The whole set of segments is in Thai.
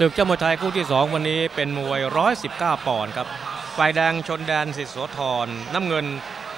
ศึกเจ้ามวยไทยคู่ที่ 2 วันนี้เป็นมวย 119 ปอนด์ครับ ฝ่ายแดงชนแดนสิทธิโสธร น้ำเงิน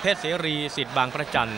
เพชรเสรีสิทธิ์บางประจัน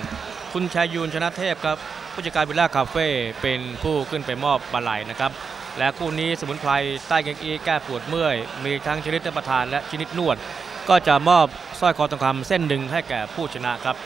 คุณชายยูนชนะเทพครับ ผู้จัดการวิลล่าคาเฟ่เป็นผู้ขึ้นไปมอบบาลัยนะครับ และคู่นี้สมุนไพรใต้เกงอีแก้ปวดเมื่อย มีทั้งชนิดประทานและชนิดนวด ก็จะมอบสร้อยคอทองคำเส้นหนึ่งให้แก่ผู้ชนะครับ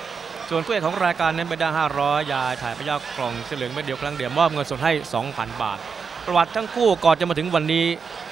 ส่วนคู่เอกของรายการนั้นเป็นด้า500 ยาถ่ายพยากล่องเฉลิงเม็ดเดียวครั้งเดียวมอบเงินสดให้ 2,000 บาท ประวัติทั้งคู่ก่อนจะมาถึงวันนี้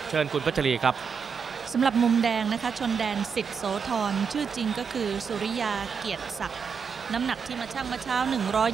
เชิญคุณพัชรีครับสำหรับมุมแดงนะคะชนแดนสิทธิโสธรชื่อจริงก็คือสุริยาเกียรติศักดิ์น้ำหนักที่มาชั่งเมื่อเช้า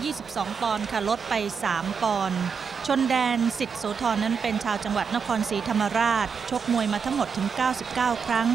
122 ปอนด์ค่ะลดไป 3 ปอนด์ชนแดนสิทธิโสธรนั้นเป็นชาวจังหวัดนครศรีธรรมราช ชกมวยมาทั้งหมดถึง 99 ครั้ง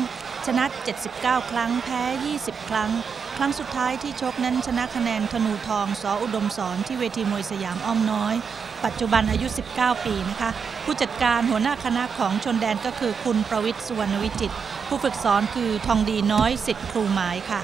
ชนะ 79 ครั้งแพ้ 20 ครั้ง ครั้งสุดท้ายที่ชกนั้นชนะคะแนนธนูทองสออุดมสอนที่เวทีมวยสยามอ้อมน้อย ปัจจุบันอายุ 19 ปีนะคะ ผู้จัดการหัวหน้าคณะของชนแดนก็คือคุณประวิทย์สุวรรณวิจิตรผู้ฝึกสอนคือทองดีน้อยสิทธิ์ครูหมายค่ะ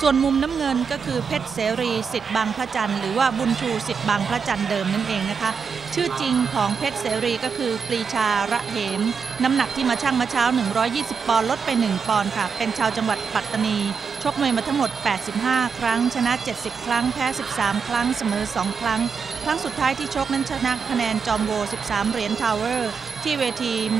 ส่วนมุมน้ำเงินก็คือเพชรเสรีสิทธิ์บางพระจันทร์หรือว่าบุญชูสิทธิ์บางพระจันทร์เดิมนั่นเองนะคะ ชื่อจริงของเพชรเสรีก็คือปรีชาระเหม น้ำหนักที่มาชั่งมาเช้า 120 ปอนด์ลดไป 1 ปอนด์ค่ะ เป็นชาวจังหวัดปัตตานี ชกมวยมาทั้งหมด 85 ครั้ง ชนะ 70 ครั้ง แพ้ 13 ครั้ง เสมอ 2 ครั้ง ครั้งสุดท้ายที่ชกนั้นชนะคะแนนจอมโว 13 เหรียญทาวเวอร์ ที่เวที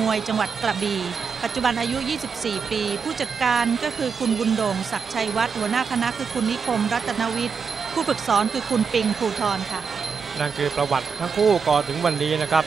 มวยจังหวัดกระบี่ ปัจจุบันอายุ 24 ปี ผู้จัดการก็คือคุณบุญโด่งศักชัยวัฒน์หัวหน้าคณะคือคุณนิคม รัตนวิทย์ ผู้ฝึกสอนคือคุณปิงภูทรค่ะ นั่นคือประวัติทั้งคู่ก่อนถึงวันนี้นะครับ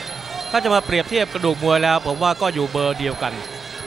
ถ้าจะมาเปรียบเทียบกระดูกมวยแล้ว ผมว่าก็อยู่เบอร์เดียวกัน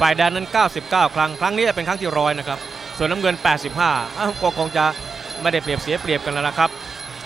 ฝ่ายแดนนั้น 99 ครั้ง ครั้งนี้เป็นครั้งที่ร้อยนะครับ ส่วนน้ำเงิน 85อ้าวก็คงจะไม่ได้เปรียบเสียเปรียบกันแล้วนะครับ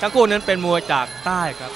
ทั้งคู่นั้นเป็นมวยจากใต้ครับ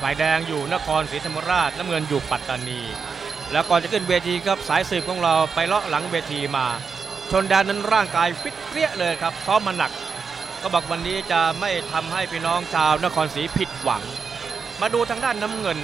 ฝ่ายแดงอยู่นครศรีธรรมราช น้ำเงินอยู่ปัตตานี แล้วก่อนจะขึ้นเวทีครับสายสืบของเราไปเลาะหลังเวทีมา ชนแดนนั้นร่างกายฟิตเปรี้ยเลยครับซ้อมมาหนัก ก็บอกวันนี้จะไม่ทำให้พี่น้องชาวนครศรีผิดหวัง มาดูทางด้านน้ำเงิน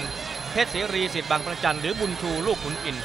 เพชรเสรีสิทธิ์บางประจันหรือบุญชูลูกขุนอิน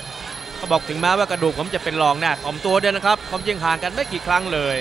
ก็บอกถึงแม้ว่ากระดูกผมจะเป็นรองแน่อมตัวเดียวนะครับความจริงห่างกันไม่กี่ครั้งเลย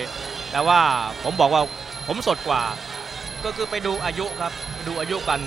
แต่ว่าผมบอกว่าผมสดกว่า ก็คือไปดูอายุครับดูอายุกัน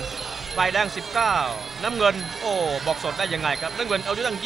ฝ่ายแดง 19 น้ำเงิน โอ้บอกสดได้ยังไงครับ น้ำเงินอายุตั้ง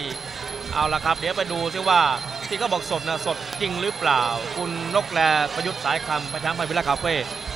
24 เอาละครับ เดี๋ยวไปดูซิว่าที่เขาบอกสดนะสดจริงหรือเปล่า คุณนกแลประยุทธ์สายคำประชาพันวิลาคาเฟ่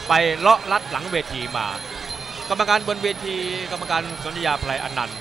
ไปเลาะลัดหลังเวทีมา กรรมการบนเวทีกรรมการสนธยาไพรอนันต์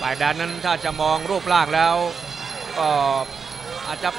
ฝ่ายแดนนั้นถ้าจะมองรูปร่างแล้วก็อาจจะ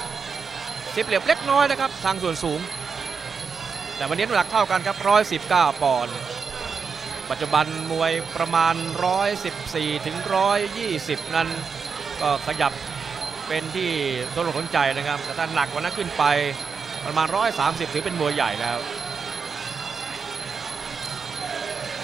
เสียเปรียบเล็กน้อยนะครับ ทางส่วนสูง แต่วันนี้น้ำหนักเท่ากันครับ 119 ปอนด์ ปัจจุบันมวยประมาณ 114ถึง120 นั้น ก็ขยับเป็นที่สนอกสนใจนะครับ แต่ถ้าหนักกว่านั้นขึ้นไปประมาณ 130 ถือเป็นมวยใหญ่แล้ว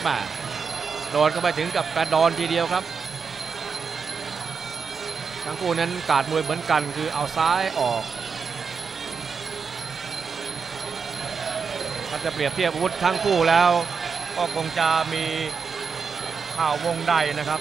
มาโดนเข้าไปถึงกับกระดอนทีเดียวครับ ทั้งคู่นั้นกาดมวยเหมือนกันคือเอาซ้ายออกถ้าจะเปรียบเทียบอาวุธทั้งคู่แล้ว ก็คงจะมีข่าววงใดนะครับ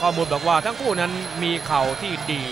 ข้อมูลบอกว่าทั้งคู่นั้นมีเข่าที่ดี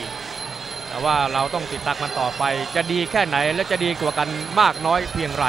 แต่ว่าเราต้องติดตามมันต่อไป จะดีแค่ไหนและจะดีกว่ากันมากน้อยเพียงไร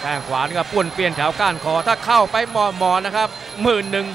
แข้งขวานี่ก็ป้วนเปลี่ยนแถวก้านคอถ้าเข้าไปมอมอนะครับหมื่นหนึ่ง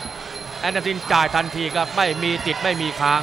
แอนนาทินจ่ายทันทีครับไม่มีติดไม่มีค้าง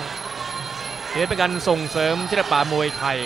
ถือเป็นการส่งเสริมศิลปะมวยไทย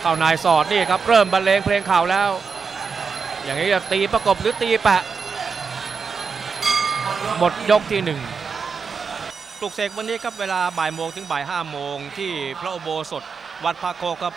เข้านายสอดนี่ครับเริ่มบรรเลงเพลงข่าวแล้ว อย่างนี้จะตีประกบหรือตีแปะ หมดยกที่หนึ่งปลุกเสกวันนี้ครับเวลาบ่ายโมงถึงบ่ายห้าโมงที่พระอุโบสถวัดพระโคครับ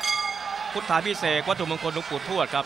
พุทธาพิเศษวัตถุมงคลหลวงปู่ทวดครับ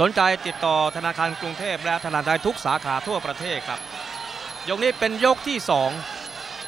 สนใจติดต่อธนาคารกรุงเทพและธนาคารทุกสาขาทั่วประเทศครับ ยกนี้เป็นยกที่สอง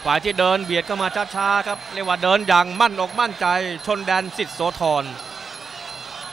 ฝ่ายที่เดินเบียดเข้ามาช้าๆครับเรียกว่าเดินอย่างมั่นอกมั่นใจ ชนแดนสิทธิโสธร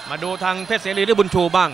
มาดูทางเพชรเสรีหรือบุญชูบ้าง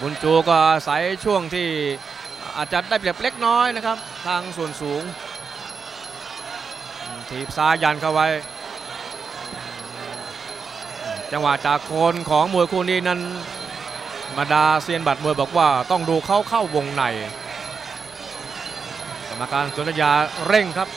บุญชูก็อาศัยช่วงที่อาจจะได้เปรียบเล็กน้อยนะครับ ทางส่วนสูงถีบซ้ายยันเข้าไว้ จังหวะจากโคนของมวยคู่นี้นั้นมาดาเซียนบัตรมวยบอกว่าต้องดูเข้าเข้าวงในกรรมการสุนทรยาเร่งครับ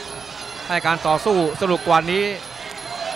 ให้การต่อสู้สนุกกว่านี้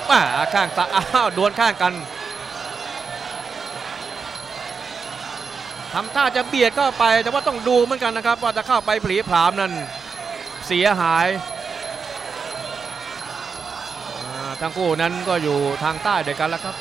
มาข้างตาอ้าวดวลข้างกัน ทำท่าจะเบียดเข้าไปแต่ว่าต้องดูเหมือนกันนะครับ ว่าจะเข้าไปผลีผลามนั้นเสียหายอ่าทั้งคู่นั้นก็อยู่ทางใต้เดียวกันแล้วครับ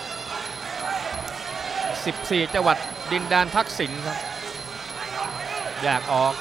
14 จังหวัดดินแดนทักษิณครับแยากออก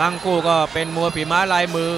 ทั้งคู่ก็เป็นมวยฝีไม้ลายมือ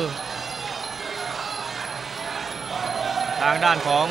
ทางด้านของ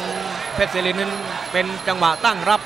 เพชรศิรินนั้นเป็นจังหวะตั้งรับ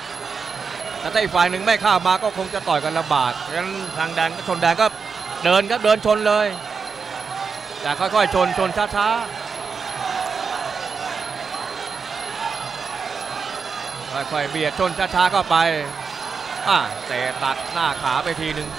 แต่ถ้าอีกฝ่ายหนึ่งไม่เข้ามาก็คงจะต่อยกันลำบากเพราะฉะนั้นทางแดนก็ชนแดนก็เดินครับเดินชนเลย แต่ค่อยๆชนชนช้าๆค่อยๆเบียดชนช้าๆเข้าไปอะเตะตัดหน้าขาไปทีหนึ่ง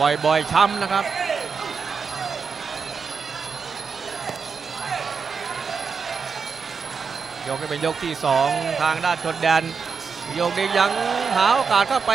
บ่อยๆช้ำนะครับ ยกให้เป็นยกที่ 2 ทางด้านชนแดน ยกนี้ยังหาโอกาสเข้าไป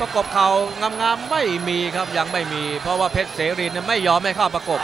ประกบเขางามๆไม่มีครับยังไม่มี เพราะว่าเพชรเสรีเนี่ยไม่ยอมให้เข้าประกบ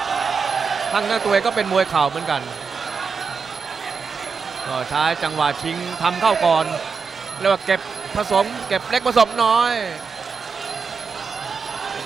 ทั้งนั้นตัวเองก็เป็นมวยเข่าเหมือนกันก็ใช้จังหวะชิงทำเข้าก่อนเรียกว่าเก็บผสม เก็บเล็กผสมน้อย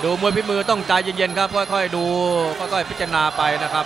ดูมวยพิมือต้องใจเย็นๆครับค่อยๆดูค่อยๆพิจารณาไปนะครับ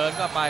ดินเข้าไป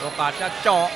โอกาสจะเจาะ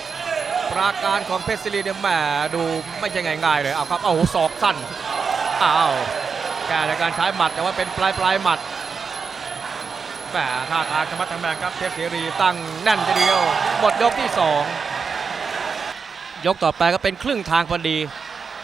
ปราการของเพชรศิริเนี่ยแหมดูไม่ใช่ง่ายๆเลยเอาครับเอาหูศอกสั้นอ้าวแกในการใช้หมัดแต่ว่าเป็นปลายปลายหมัดแหมท่าทางธรรมะทางแมงครับเพชรศิริตั้งแน่นทีเดียวหมดยกที่ 2 ยกต่อไปก็เป็นครึ่งทางพอดี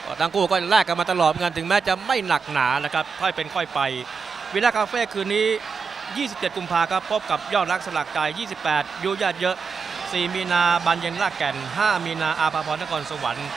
ก็ทั้งคู่ก็แลกกันมาตลอดเหมือนกันถึงแม้จะไม่หนักหนานะครับค่อยเป็นค่อยไปวิลล่าคาเฟ่คืนนี้ 27 กุมภาครับพบกับยอดรักสลักใจ 28ยูญาตเยอะ 4 มีนาบันเย็นลากแก่น 5 มีนาอาภาพรนครสวรรค์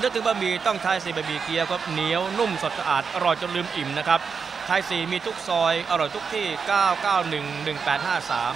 นึกถึงบะหมี่ต้องใช้ซีบะหมี่เกี๊ยวครับเหนียวนุ่มสดสะอาดอร่อยจนลืมอิ่มนะครับไทยสีมีทุกซอยอร่อยทุกที่ 991 1853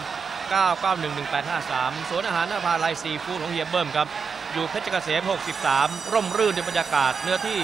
991 1853สวนอาหารนภาลัยซีฟู้ดของเฮียเบิ้มครับ อยู่เพชรเกษม 63 ร่มรื่นในบรรยากาศเนื้อที่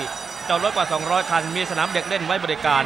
จอดรถกว่า 200 คัน มีสนามเด็กเล่นไว้บริการ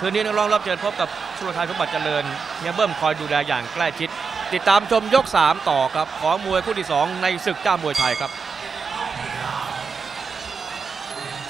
คืนนี้นักร้องรับเชิญพบกับสุรทายสมบัติเจริญเฮียเบิ้มคอยดูแลอย่างใกล้ชิด ติดตามชมยก 3 ต่อครับของมวยคู่ที่ 2 ในศึกเจ้ามวยไทยครับ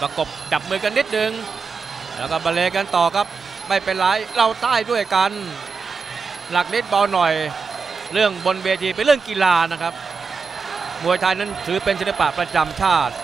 ประกบจับมือกันนิดนึง แล้วก็บรรเลงกันต่อครับ ไม่เป็นไรเราใต้ด้วยกัน หลักนิดเบาหน่อย เรื่องบนเวทีเป็นเรื่องกีฬานะครับ มวยไทยนั้นถือเป็นศิลปะประจำชาติ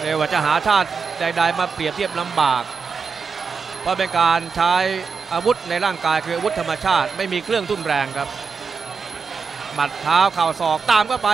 เรียกว่าจะหาชาติใดๆมาเปรียบเทียบลำบาก เพราะเป็นการใช้อาวุธในร่างกายคืออาวุธธรรมชาติ ไม่มีเครื่องทุ่นแรงครับหมัดเท้าเข่าศอกตามเข้าไป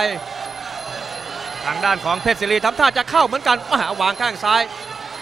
ทางด้านของเพชรศิริทำท่าจะเข้าเหมือนกันมหาวางข้างซ้าย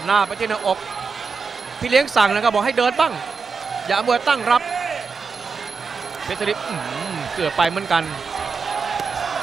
หน้าไปที่หน้าอกพี่เลี้ยงสั่งนะครับบอกให้เดินบ้าง อย่าเอามวตั้งรับเพชรศิริเกือบไปเหมือนกัน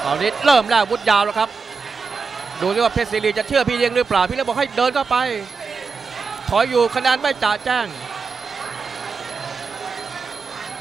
ตอนนี้เริ่มแล้วอาวุธยาวแล้วครับ ดูดิว่าเพชรศิริจะเชื่อพี่เลี้ยงหรือเปล่าพี่เลี้ยงบอกให้เดินเข้าไป ถอยอยู่คะแนนไม่จ่าแจ้ง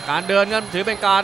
การเดินนั้นถือเป็นการ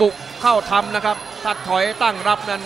บุกเข้าทำนะครับถ้าถอยตั้งรับนั้น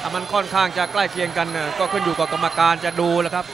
ถ้ามันค่อนข้างจะใกล้เคียงกันนะก็ขึ้นอยู่กับกรรมการจะดูแล้วครับ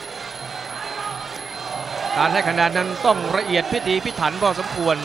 การให้คะแนนนั้นต้องละเอียดพิถีพิถันพอสมควร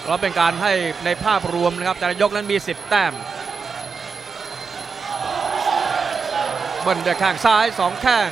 เพราะเป็นการให้ในภาพรวมนะครับ แต่ละยกนั้นมี 10 แต้มเบิ้ลด้วยแข้งซ้าย 2 แข้ง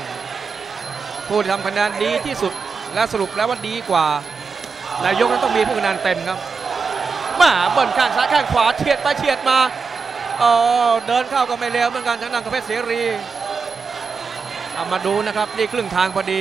ผู้ที่ทำคะแนนดีที่สุดและสรุปแล้วว่าดีกว่าในยกนั้นต้องมีผู้คะแนนเต็มครับมาบิ้ลข้างซ้ายข้างขวาเฉียดไปเฉียดมาอ๋อเดินเข้าก็ไม่เร็วเหมือนกันทางด้านกับเพชรเสรีเอามาดูนะครับนี่ครึ่งทางพอดี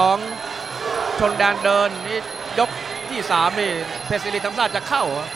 1-2 ชนแดนเดินนี่ยกที่3นี่เพชรเสรีทำท่าจะเข้าหรอ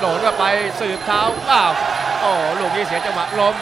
โดนเข้าไปสืบเท้าอ้าวโอ้ลูกนี้เสียจังหวะล้ม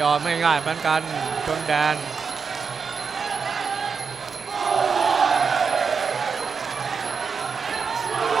ยอมไม่ง่ายเหมือนกันชนแดน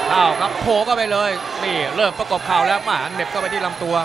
เข้าครับโผล่เข้าไปเลย นี่เริ่มประกบเข่าแล้วมาเน็บเข้าไปที่ลำตัว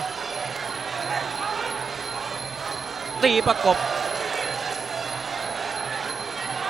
ตีประกบ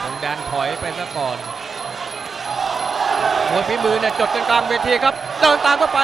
ชนแดนถอยไปซะก่อนมวยฝีมือเนี่ยจดกันกลางเวทีครับ เดินตามเข้าไป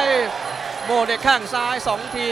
โมเด็กข้างซ้ายสองที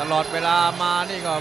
ตลอดเวลามานี่ก็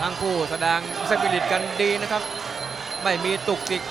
ทั้งคู่แสดงสปิริตกันดีนะครับ ไม่มีตุกติก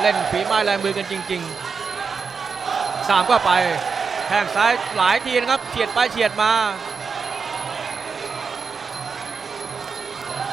เล่นฝีไม้ลายมือกันจริงๆสามก็ไปแข้งซ้ายหลายทีนะครับเฉียดไปเฉียดมา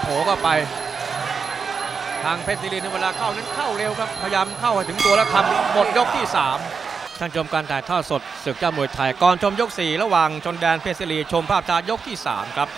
โผก็ไป ทางเพชรศิรินเวลาเข้านั้นเข้าเร็วครับ พยายามเข้าให้ถึงตัวแล้วทำหมดยกที่ 3 ท่านชมการถ่ายทอดสดศึกเจ้ามวยไทยก่อนชมยก 4 ระหว่างชนแดนเพชรศิริชมภาพชายกที่ 3 ครับ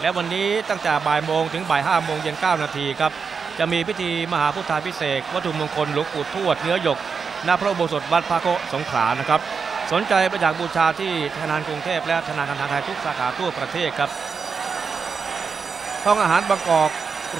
และวันนี้ตั้งแต่บ่ายโมงถึงบ่าย5โมงเย็น9นาทีครับ จะมีพิธีมหาพุทธาพิเศษ วัตถุมงคลหลวงปู่ทวดเนื้อหยกหน้าพระอุโบสถวัดพระโคสงขลานะครับ สนใจไปจากบูชาที่ธนาคารกรุงเทพและธนาคารไทยทุกสาขาทั่วประเทศครับห้องอาหารบางกอก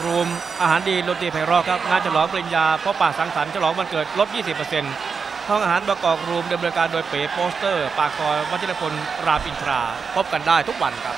รวมอาหารดีดนตรีไพเราะครับงานฉลองปริญญาพบปะสังสรรค์ฉลองวันเกิดลด 20% ห้องอาหารบางกอกรวมดำเนินการโดยเป๋โปสเตอร์ ปากซอยวัชิรพลรามอินทรา พบกันได้ทุกวันครับ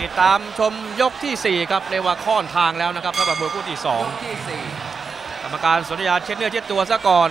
ติดตามชมยกทีสี่4 ครับเรียกว่าค่อนทางแล้วนะครับสำหรับมวยคู่ที่ 2 ที่สี่กรรมการสนธิยาเช็ดเนื้อเช็ดตัวซะก่อน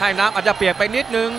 ให้น้ำอาจจะเปียกไปนิดนึง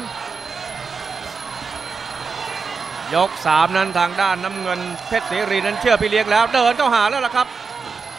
ยก 3 นั้นทางด้านน้ำเงินเพชรศรีนั้นเชื่อพี่เลี้ยงแล้ว เดินเข้าหาแล้วล่ะครับ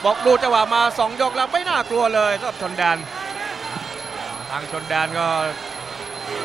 บอกดูจังหวะมา 2 ยกแล้วไม่น่ากลัวเลยสำหรับชนแดน ทางชนแดนก็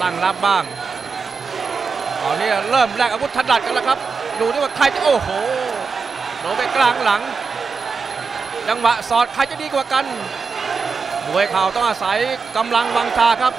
ตั้งรับบ้างตอนนี้เริ่มแลกอาวุธถนัดกันแล้วครับ ดูที่ว่าใครจะโอ้โหโดนไปกลางหลัง จังหวะสอดใครจะดีกว่ากันมวยเข่าต้องอาศัยกำลังวังชาครับ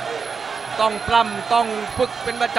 ต้องปล้ำต้องฝึกเป็นประจ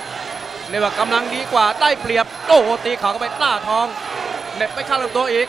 ำเรียกว่ากำลังดีกว่าได้เปรียบโอ้โหตีเข่าเข้าไปหน้าทองเน็บไปข้างลำตัวอีก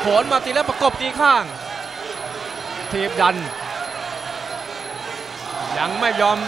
โผลมาตีแล้วประกบตีข้าง ทีบดัน ยังไม่ยอม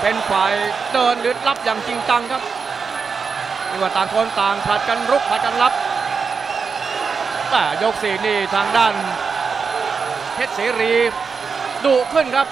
เป็นฝ่ายเดินหรือรับอย่างจริงจังครับเรียกว่าต่างคนต่างผลัดกันรุกผลัดกันรับ แต่ยกสี่นี่ทางด้านเพชรเสรีดุขึ้นครับ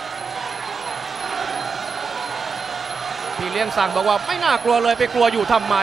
พี่เลี้ยงสั่งบอกว่าไม่น่ากลัวเลยไปกลัวอยู่ทำไม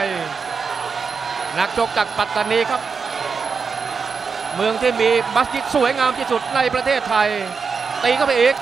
นักชกจากปัตตานีครับ เมืองที่มีมัสยิดสวยงามที่สุดในประเทศไทย ตีเข้าไปอีก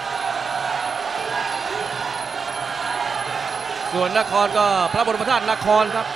ส่วนนครก็พระบรมธาตุนครครับ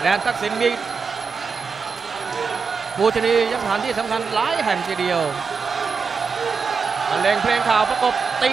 แดนทักษิณมีปูชนียสถานที่สำคัญหลายแห่งทีเดียวบรรเลงเพลงข่าวประกบตี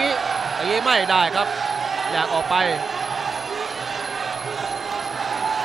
ตีไม่ได้ครับ อยากออกไป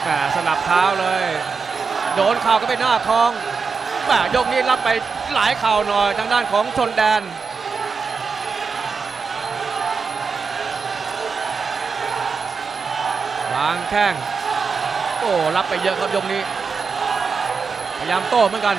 แหมสนับเท้าเลย โดนเข่าก็ไปหน้าทองแหมยกนี้รับไปหลายเข่าหน่อยทางด้านของชนแดนวางแข้งโอ้รับไปเยอะครับยกนี้ พยายามโต้เหมือนกัน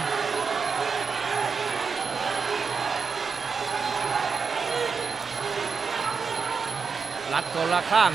รัดคนละข้าง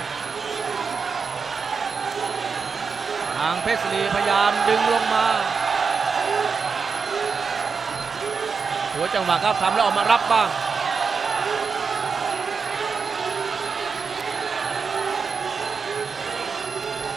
างเพชรศรีพยายามดึงลงมา หัวจังหวะครับทำแล้วออกมารับบ้าง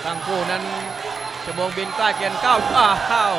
ทั้งคู่นั้นชั่วโมงบินใกล้เคียงเก้าอ้าว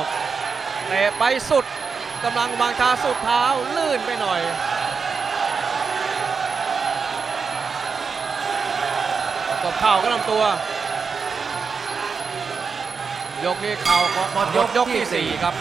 เตะไปสุดกำลังวางชาสุดเท้าลื่นไปหน่อยประกบเข่าก็ลำตัว ยกนี้เข่าของหมดยกยกที่สี่ครับ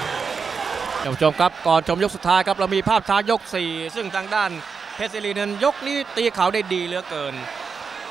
ท่านผู้ชมครับก่อนชมยกสุดท้ายครับเรามีภาพช้ายก 4 ซึ่งทางด้านเพชรศิรินั้นยกนี้ตีเข่าได้ดีเหลือเกิน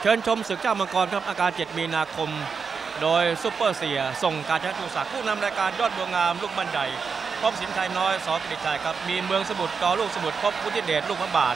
เชิญชมศึกเจ้ามังกรครับอาการ 7 มีนาคม โดยซุปเปอร์เสียส่งการชนะทูศักดิ์ผู้นำรายการยอดบัวงามลูกบันไดพบสินไทยน้อยสอกิติชัยครับมีเมืองสมุทรกอลูกสมุทรพบพุทธิเดชลูกพระบาท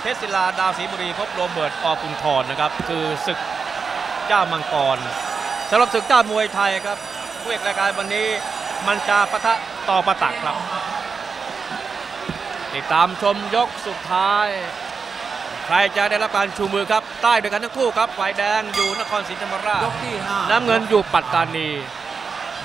เพชรศิลาดาวศรีบุรีพบโรเบิร์ตอกุณทรนะครับคือศึกเจ้ามังกรสำหรับศึกเจ้ามวยไทยครับ ผู้เอกรายการวันนี้ มันจาปะทะต่อประตักครับ ติดตามชมยกสุดท้าย ใครจะได้รับการชูมือครับ ใต้ด้วยกันทั้งคู่ครับฝ่ายแดงอยู่นครศรีธรรมราชยกที่ห้าน้ำเงินอยู่ปัตตานี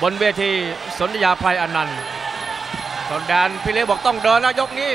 บนเวทีสนธยาไพรอนันต์ตอนแดนพี่เล็กบอกต้องเดินแล้วยกนี้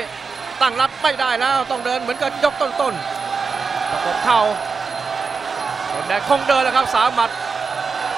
ตั้งรับไม่ได้แล้วต้องเดินเหมือนกับยกต้นๆประกบเข่าตอนแดนคงเดินแล้วครับสามหมัด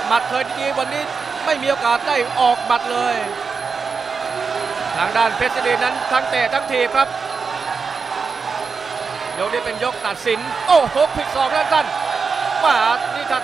หมัดเคยดีวันนี้ ไม่มีโอกาสได้ออกบัตรเลย ทางด้านเพชรศรีนั้นทั้งเตะทั้งทีครับ ยกนี้เป็นยกตัดสิน โอ้โหผิดสองด้านสั้นมานี่ทัด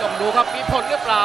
ต้องดูครับมีผลหรือเปล่า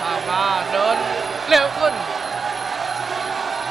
ตามมาเดินเร็วขึ้น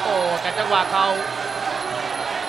โอ้แต่จังหวะเขา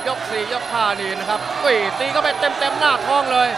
ยกสี่ยกห้านี่นะครับอุ้ยตีเข้าไปเต็มเต็มๆหน้าท้องเลย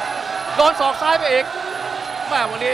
โดนศอกซ้ายไปอีกแม่วันนี้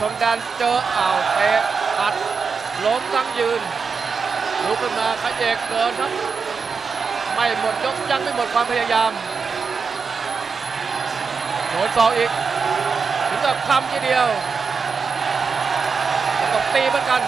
ชนแดนเจออ้าวเตะตัดล้มทั้งยืนลุกขึ้นมาขยเยกเดินครับ ไม่หมดยกยังไม่หมดความพยายามโดนศอกอีกถึงกับคำทีเดียวตบตีเหมือนกัน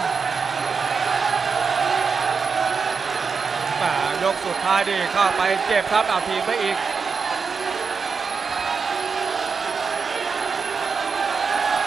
ยกสุดท้ายดิเข้าไปเจ็บครับอาทีมไปอีก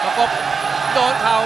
ประกบ โดนเข่า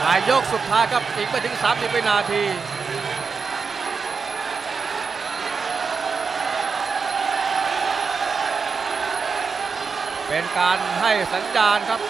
ปลายยกสุดท้ายครับอีกไม่ถึง30วินาทีเป็นการให้สัญญาณครับ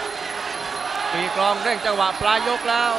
ปีกลองเร่งจังหวะปลายยกแล้ว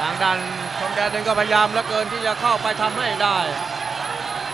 ทางด้านชมแดนเองก็พยายามเหลือเกินที่จะเข้าไปทำให้ได้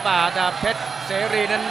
แต่แต่เพชรเสรีนั้น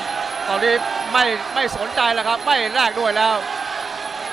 ตอนนี้ ไม่ไม่สนใจแล้วครับ ไม่แลกด้วยแล้ว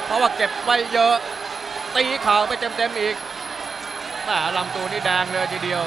เพราะว่าเก็บไว้เยอะ ตีเข่าไปเต็มๆอีกแหมลำตัวนี่แดงเลยทีเดียว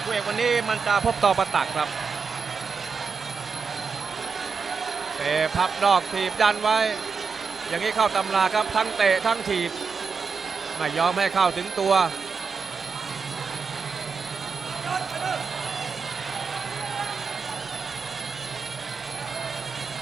คู่เอกวันนี้มันจะพบต่อประตักครับเตะพับนอกถีบยันไว้ อย่างนี้เข้าตำราครับทั้งเตะทั้งถีบไม่ยอมให้เข้าถึงตัว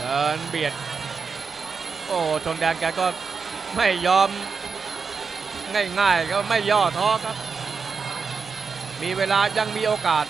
เดินเบียด โอ้ชนแดนแกก็ไม่ยอม ง่ายๆก็ไม่ย่อท้อครับ มีเวลายังมีโอกาส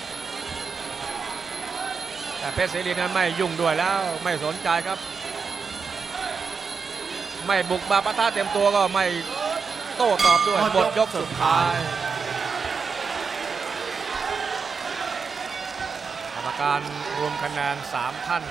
แต่เพชรเสรีนั้นไม่ยุ่งด้วยแล้วไม่สนใจครับ ไม่บุกมาปะทะเต็มตัวก็ไม่โต้ตอบด้วยหมดยกสุดท้ายกรรมการรวมคะแนน 3 ท่าน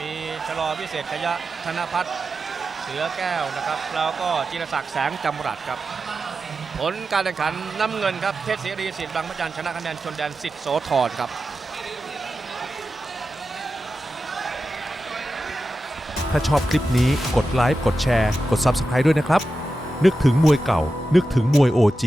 มีชะลอพิเศษขยะธนพัฒน์เสือแก้วนะครับแล้วก็จิรศักดิ์แสงจำรัดครับผลการแข่งขันน้ำเงินครับเพชรศรีสิทธิ์บางพระจันทร์ชนะคะแนนชนแดนสิทธิ์โสธรครับถ้าชอบคลิปนี้กดไลค์กดแชร์ กด Subscribe ด้วยนะครับ นึกถึงมวยเก่า นึกถึงมวย OG